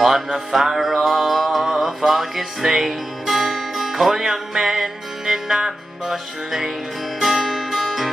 On the far off August day, cold young men in ambush lay.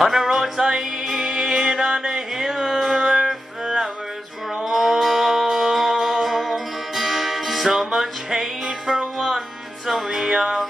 On the roadside, on a hill where flowers grow. So much hate for one so young,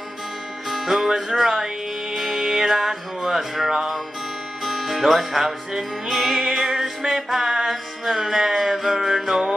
who was right and who was wrong. Though a thousand years may pass, we'll never know.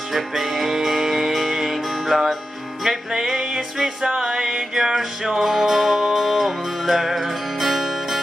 Candles dripping blood, they place beside your shoulder.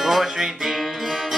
Rosary beads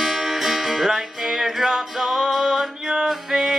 like teardrops on your fingers.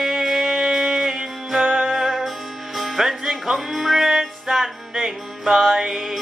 Friends and comrades standing by.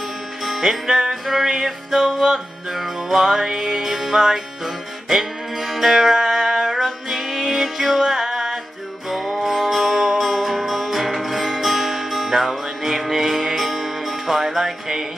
In their grief, they wonder why, Michael, in their hour of need, you had Now an evening twilight came,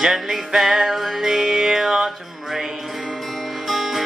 gently fell the autumn rain,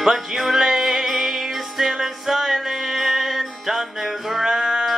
but you lay still and silent underground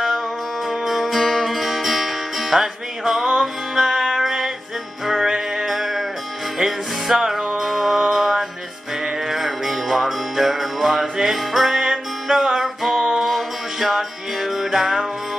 as we hung our heads in prayer, in sorrow and despair. We wondered, was it friend or foe shot you down?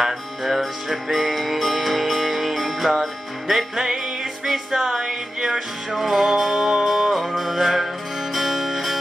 Candles dripping blood, they place beside your shoulder.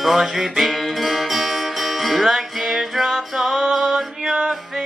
Rosary beads like teardrops on your fingers.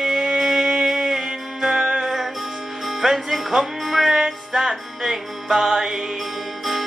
Friends and comrades standing by.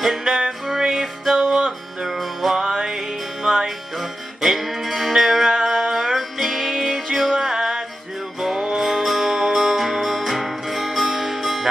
In their grief, they wonder why, Michael, in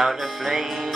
Now the flames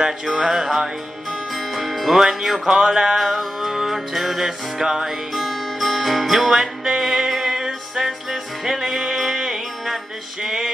that you held high, when you call out to the sky, you end this senseless killing and the shame.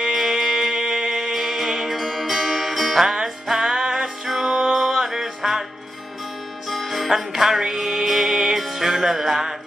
Has passed through others' hands and carried through the land.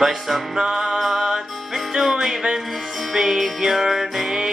By some not fit to even speak your name.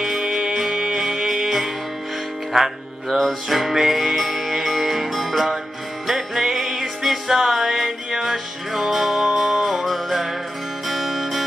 Candles dripping blood, they place beside your shoulder.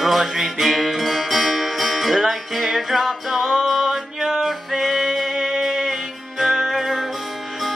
Rosary beads like teardrops on your fingers.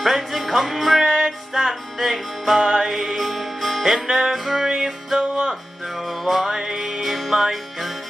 Friends and comrades standing by. In their grief, they wonder why Michael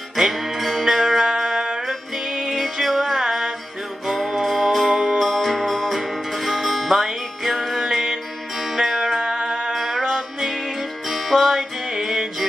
Why did you?